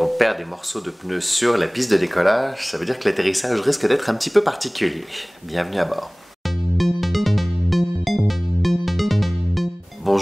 on perd des morceaux de pneus sur la piste de décollage, ça veut dire que l'atterrissage risque d'être un petit peu particulier. Bienvenue à bord.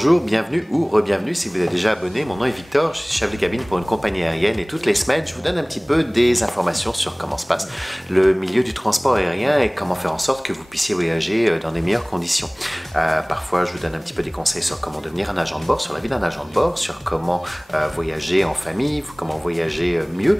Bonjour, bienvenue ou re-bienvenue si vous êtes déjà abonné. Mon nom est Victor, je suis chef de cabine pour une compagnie aérienne et toutes les semaines, je vous donne un petit peu des informations sur comment se passe le milieu du transport aérien et comment faire en sorte que vous puissiez voyager euh, dans des meilleures conditions. Euh, parfois, je vous donne un petit peu des conseils sur comment devenir un agent de bord, sur la vie d'un agent de bord, sur comment euh, voyager en famille, comment voyager mieux,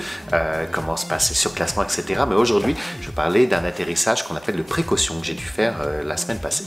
comment se passer sur classement, etc. Mais aujourd'hui, je vais parler d'un atterrissage qu'on appelle de précaution que j'ai dû faire la semaine passée.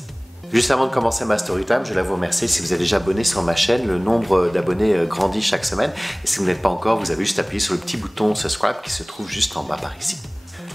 Juste avant de commencer ma story time, je voulais vous remercier si vous êtes déjà abonné sur ma chaîne. Le nombre d'abonnés euh, grandit chaque semaine. Et si vous n'êtes pas encore, vous avez juste appuyé sur le petit bouton subscribe qui se trouve juste en bas par ici.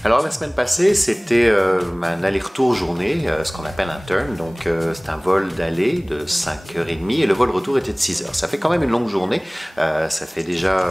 Alors la semaine passée, c'était euh, un aller-retour journée, euh, ce qu'on appelle un turn. Donc c'est un vol d'aller de 5h30 et le vol retour était de 6h. Ça fait quand même une longue journée. ça fait déjà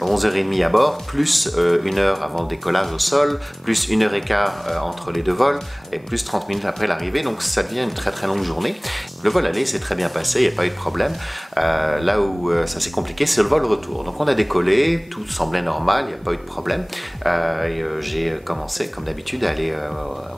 11h30 à bord, plus une heure avant le décollage au sol, plus une heure et quart entre les deux vols plus 30 minutes après l'arrivée. Donc ça devient une très très longue journée. Le vol aller s'est très bien passé, il n'y a pas eu de problème. là où ça s'est compliqué, c'est le vol retour. Donc on a décollé, tout semblait normal, il n'y a pas eu de problème. J'ai commencer, comme d'habitude, à aller euh,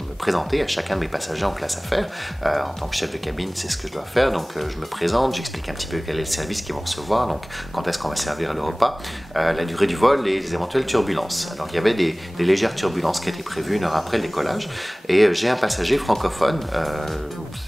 me présenter à chacun de mes passagers en classe affaires. Euh, en tant que chef de cabine, c'est ce que je dois faire. Donc, euh, je me présente, j'explique un petit peu quel est le service qu'ils vont recevoir, donc quand est-ce qu'on va servir le repas, la durée du vol et les éventuelles turbulences. Alors, il y avait des, légères turbulences qui étaient prévues une heure après le décollage. Et j'ai un passager francophone,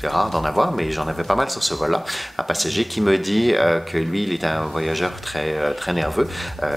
c'est rare d'en avoir, mais j'en avais pas mal sur ce vol-là. Un passager qui me dit que lui, il est un voyageur très, très nerveux,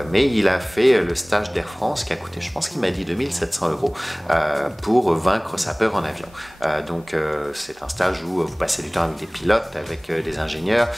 mais il a fait le stage d'Air France qui a coûté, je pense qu'il m'a dit 2700 euros euh, pour vaincre sa peur en avion. Euh, donc euh, c'est un stage où vous passez du temps avec des pilotes, avec des ingénieurs,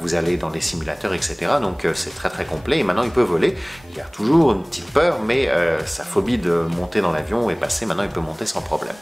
vous allez dans des simulateurs, etc. Donc c'est très très complet et maintenant il peut voler. Il a toujours une petite peur, mais sa phobie de monter dans l'avion est passée, maintenant il peut monter sans problème.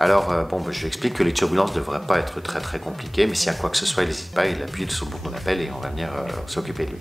Alors, bon, bah, je lui explique que les turbulences ne devraient pas être très très compliquées, mais s'il y a quoi que ce soit, il n'hésite pas, il appuie sur le bouton d'appel et on va venir s'occuper de lui.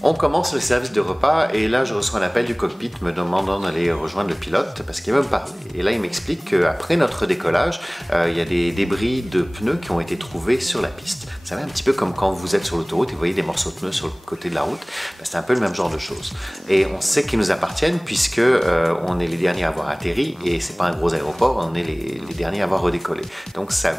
On commence le service de repas et là je reçois un appel du cockpit me demandant d'aller rejoindre le pilote parce qu'il veut me parler. Et là il m'explique qu'après notre décollage, euh, il y a des débris de pneus qui ont été trouvés sur la piste. Vous savez, un petit peu comme quand vous êtes sur l'autoroute et vous voyez des morceaux de pneus sur le côté de la route, ben, c'est un peu le même genre de choses. Et on sait qu'ils nous appartiennent puisque euh, on est les derniers à avoir atterri et c'est pas un gros aéroport, on est les, derniers à avoir redécollé. Donc ça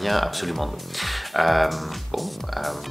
vient absolument de nous. Euh, bon,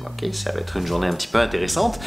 ok, ça va être une journée un petit peu intéressante.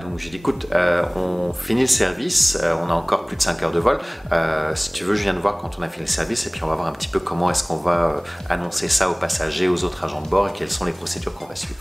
donc j'ai dit, écoute, euh, on finit le service, euh, on a encore plus de 5 heures de vol. Euh, si tu veux, je viens de voir quand on a fini le service et puis on va voir un petit peu comment est-ce qu'on va annoncer ça aux passagers, aux autres agents de bord et quelles sont les procédures qu'on va suivre.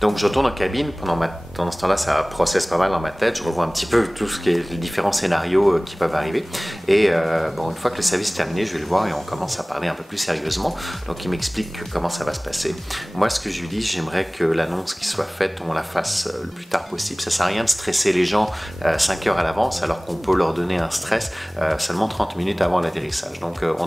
Donc je retourne en cabine, pendant, pendant ce temps-là ça processe pas mal dans ma tête, je revois un petit peu tout ce qui est les différents scénarios euh, qui peuvent arriver. Et euh, une fois que le service est terminé, je vais le voir et on commence à parler un peu plus sérieusement. Donc il m'explique comment ça va se passer. Moi ce que je lui dis, j'aimerais que l'annonce qui soit faite, on la fasse euh, le plus tard possible. Ça sert à rien de stresser les gens 5 heures à l'avance alors qu'on peut leur donner un stress seulement 30 minutes avant l'atterrissage. Donc on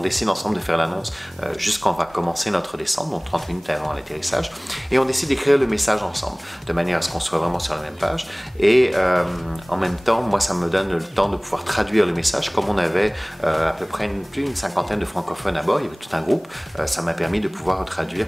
décide ensemble de faire l'annonce jusqu'à on va commencer notre descente, donc 30 minutes avant l'atterrissage. Et on décide d'écrire le message ensemble, de manière à ce qu'on soit vraiment sur la même page. Et euh, en même temps, moi, ça me donne le temps de pouvoir traduire le message. Comme on avait euh, à peu près une, plus d'une cinquantaine de francophones à bord, il y avait tout un groupe, euh, ça m'a permis de pouvoir traduire,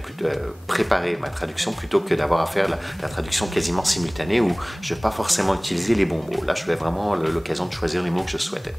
préparer ma traduction plutôt que d'avoir à faire la, la, traduction quasiment simultanée où je ne vais pas forcément utiliser les bons mots. Là, je vais vraiment l'occasion de choisir les mots que je souhaitais.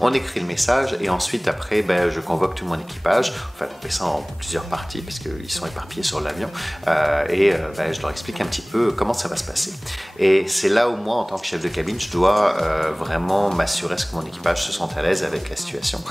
On écrit le message et ensuite après, ben, je convoque tout mon équipage. Enfin, on fait ça en plusieurs parties puisqu'ils sont éparpillés sur l'avion euh, et euh, ben, je leur explique un petit peu comment ça va se passer. Et c'est là où moi, en tant que chef de cabine, je dois euh, vraiment m'assurer que mon équipage se sente à l'aise avec la situation.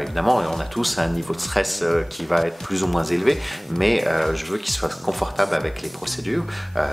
évidemment, on a tous un niveau de stress qui va être plus ou moins élevé, mais je veux qu'ils soient confortables avec les procédures.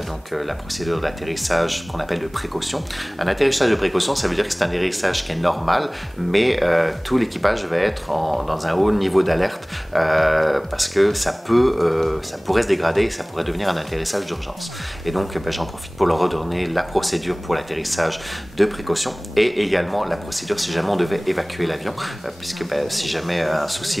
donc la procédure d'atterrissage qu'on appelle de précaution. Un atterrissage de précaution, ça veut dire que c'est un atterrissage qui est normal, mais euh, tout l'équipage va être dans un haut niveau d'alerte euh, parce que ça peut, euh, ça pourrait se dégrader, ça pourrait devenir un atterrissage d'urgence. Et donc, ben, j'en profite pour leur redonner la procédure pour l'atterrissage de précaution et également la procédure si jamais on devait évacuer l'avion, puisque ben, si jamais un souci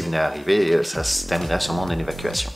venait à arriver, ça se terminerait sûrement en une évacuation.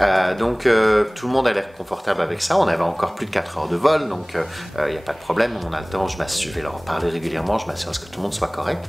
Euh, donc euh, tout le monde a l'air confortable avec ça. On avait encore plus de 4 heures de vol, donc il n'y a pas de problème. On a le temps, je, je vais leur en parler régulièrement, je m'assure que tout le monde soit correct.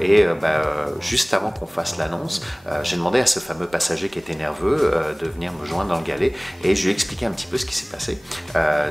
et bah, juste avant qu'on fasse l'annonce, j'ai demandé à ce fameux passager qui était nerveux de venir me joindre dans le galet et je lui ai expliqué un petit peu ce qui s'est passé.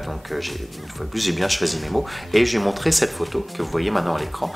donc une fois de plus, j'ai bien choisi mes mots et j'ai montré cette photo que vous voyez maintenant à l'écran,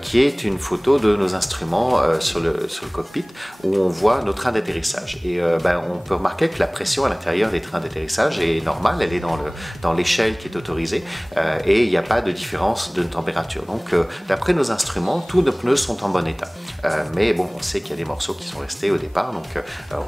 qui est une photo de nos instruments sur, le, cockpit où on voit nos trains d'atterrissage. Et ben, on peut remarquer que la pression à l'intérieur des trains d'atterrissage est normale, elle est dans l'échelle dans qui est autorisée euh, et il n'y a pas de différence de température. Donc euh, d'après nos instruments, tous nos pneus sont en bon état. Euh, mais bon, on sait qu'il y a des morceaux qui sont restés au départ, donc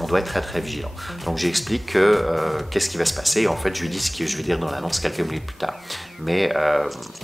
on doit être très très vigilant. Donc j'explique que qu'est-ce qui va se passer. En fait, je lui dis ce que je vais dire dans l'annonce quelques minutes plus tard. Mais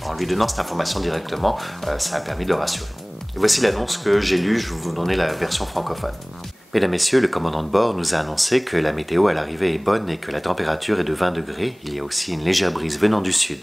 en lui donnant cette information directement, ça a permis de le rassurer. Et voici l'annonce que j'ai lue, je vais vous donner la version francophone. Mesdames, Messieurs, le commandant de bord nous a annoncé que la météo à l'arrivée est bonne et que la température est de 20 degrés. Il y a aussi une légère brise venant du sud.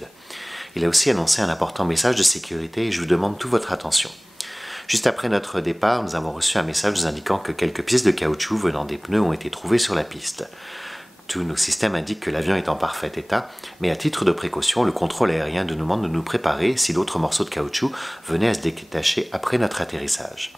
Il a aussi annoncé un important message de sécurité et je vous demande toute votre attention. Juste après notre départ, nous avons reçu un message nous indiquant que quelques pièces de caoutchouc venant des pneus ont été trouvées sur la piste. Tous nos systèmes indiquent que l'avion est en parfait état, mais à titre de précaution, le contrôle aérien nous demande de nous préparer si d'autres morceaux de caoutchouc venaient à se détacher après notre atterrissage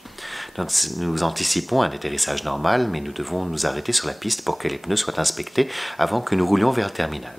nous anticipons un atterrissage normal, mais nous devons nous arrêter sur la piste pour que les pneus soient inspectés avant que nous roulions vers le terminal.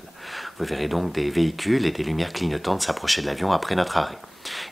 Vous verrez donc des véhicules et des lumières clignotantes s'approcher de l'avion après notre arrêt.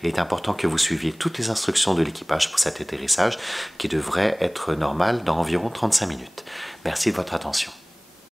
Il est important que vous suiviez toutes les instructions de l'équipage pour cet atterrissage qui devrait être normal dans environ 35 minutes. Merci de votre attention.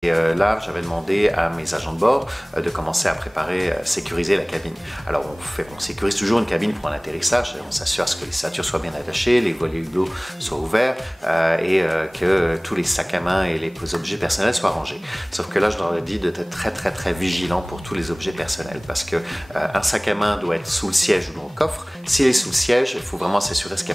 Et euh, là, j'avais demandé à mes agents de bord euh, de commencer à préparer, à sécuriser la cabine. Alors, on, sécurise toujours une cabine pour un atterrissage. On s'assure que les ceintures soient bien attachées, les volets d'eau soient ouverts euh, et que tous les sacs à main et les objets personnels soient rangés. Sauf que là, je leur ai dit d'être très, très, très vigilant pour tous les objets personnels parce que un sac à main doit être sous le siège ou dans le coffre. S'il est sous le siège, il faut vraiment s'assurer qu'il n'y a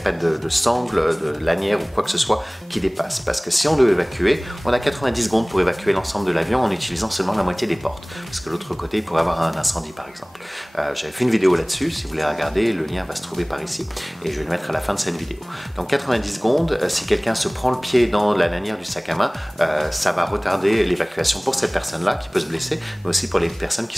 pas de, de sangle, de lanière ou quoi que ce soit qui dépasse. Parce que si on veut évacuer, on a 90 secondes pour évacuer l'ensemble de l'avion en utilisant seulement la moitié des portes. Parce que l'autre côté, pourrait avoir un incendie par exemple. Euh, j'avais fait une vidéo là-dessus, si vous voulez regarder, le lien va se trouver par ici et je vais le mettre à la fin de cette vidéo. Donc 90 secondes, euh, si quelqu'un se prend le pied dans la lanière du sac à main, euh, ça va retarder l'évacuation pour cette personne-là qui peut se blesser, mais aussi pour les personnes qui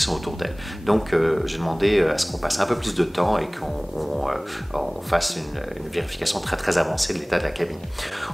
sont autour d'elle. Donc j'ai demandé à ce qu'on passe un peu plus de temps et qu'on fasse une, vérification très très avancée de l'état de la cabine.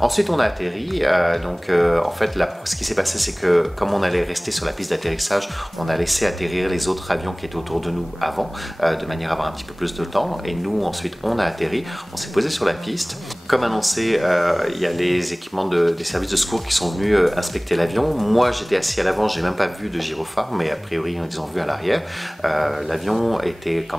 Ensuite on a atterri, donc en fait ce qui s'est passé c'est que comme on allait rester sur la piste d'atterrissage, on a laissé atterrir les autres avions qui étaient autour de nous avant, euh, de manière à avoir un petit peu plus de temps. Et nous, ensuite, on a atterri, on s'est posé sur la piste. Comme annoncé, euh, il y a les équipements des services de secours qui sont venus euh, inspecter l'avion. Moi, j'étais assis à l'avant, j'ai même pas vu de gyrophare, mais a priori, ils ont vu à l'arrière. l'avion était quand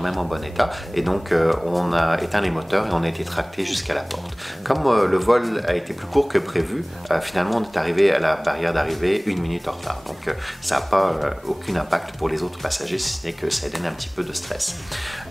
même en bon état. Et donc, on a éteint les moteurs et on a été tracté jusqu'à la porte. Comme le vol a été plus court que prévu, finalement, on est arrivé à la barrière d'arrivée une minute en retard. Donc euh, ça n'a pas euh, aucun impact pour les autres passagers, si ce n'est que ça donne un petit peu de stress.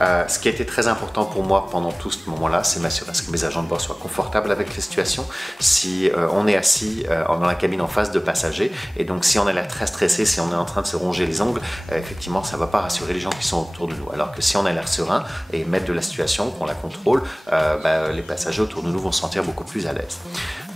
Euh, ce qui a été très important pour moi pendant tout ce moment-là, c'est m'assurer que mes agents de bord soient confortables avec les situations. Si on est assis dans la cabine en face de passagers, et donc si on a l'air très stressé, si on est en train de se ronger les ongles, effectivement, ça ne va pas rassurer les gens qui sont autour de nous. Alors que si on a l'air serein et maître de la situation, qu'on la contrôle, bah, les passagers autour de nous vont se sentir beaucoup plus à l'aise.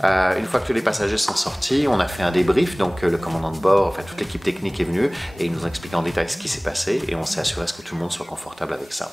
Une fois que tous les passagers sont sortis, on a fait un débrief, donc le commandant de bord enfin toute l'équipe technique est venue et ils nous ont expliqué en détail ce qui s'est passé et on s'est assuré que tout le monde soit confortable avec ça.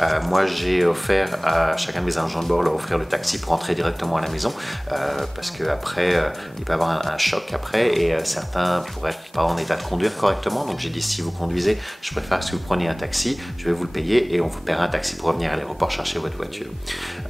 Euh, moi j'ai offert à chacun de mes agents de bord leur offrir le taxi pour entrer directement à la maison euh, parce qu'après euh, il peut y avoir un, choc après et certains pourraient être pas en état de conduire correctement donc j'ai dit si vous conduisez je préfère que vous preniez un taxi je vais vous le payer et on vous paiera un taxi pour revenir à l'aéroport chercher votre voiture.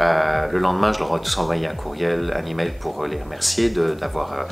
le lendemain je leur ai tous envoyé un courriel, un email pour les remercier d'avoir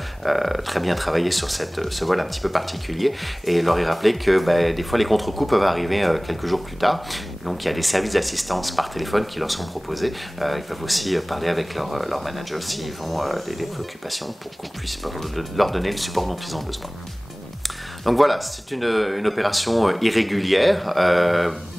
très bien travaillé sur cette, ce vol un petit peu particulier et leur ai rappelé que ben, des fois les contre-coups peuvent arriver euh, quelques jours plus tard. Donc il y a des services d'assistance par téléphone qui leur sont proposés. Euh, ils peuvent aussi euh, parler avec leur, leur manager s'ils ont des, préoccupations pour qu'on puisse leur donner le support dont ils ont besoin. Donc voilà, c'est une, opération irrégulière.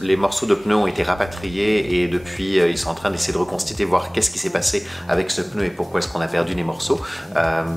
les morceaux de pneus ont été rapatriés et depuis ils sont en train d'essayer de reconstituer, voir qu'est-ce qui s'est passé avec ce pneu et pourquoi est-ce qu'on a perdu les morceaux.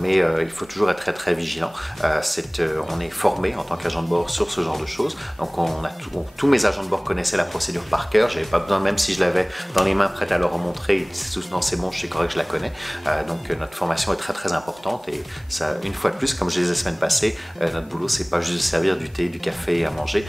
mais il faut toujours être très très vigilant. on est formé en tant qu'agent de bord sur ce genre de choses. Donc on a tous mes agents de bord connaissaient la procédure par cœur. J'avais pas besoin, même si je l'avais dans les mains prête à leur montrer, non c'est bon, je correct, je la connais. Euh, donc euh, notre formation est très très importante et ça, une fois de plus, comme je disais la semaine passée, euh, notre boulot c'est pas juste de servir du thé, du café à manger,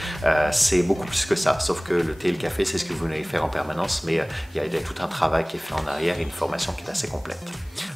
c'est beaucoup plus que ça. Sauf que le thé et le café c'est ce que vous venez faire en permanence, mais il y, a tout un travail qui est fait en arrière et une formation qui est assez complète.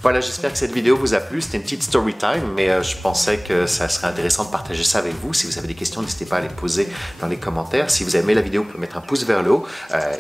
Voilà, j'espère que cette vidéo vous a plu. C'était une petite story time, mais je pensais que ça serait intéressant de partager ça avec vous. Si vous avez des questions, n'hésitez pas à les poser dans les commentaires. Si vous aimez la vidéo, vous pouvez mettre un pouce vers le haut.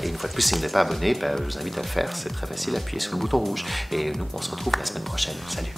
et une fois de plus, si vous n'êtes pas abonné, ben, je vous invite à le faire. C'est très facile, appuyez sur le bouton rouge. Et nous, on se retrouve la semaine prochaine. Salut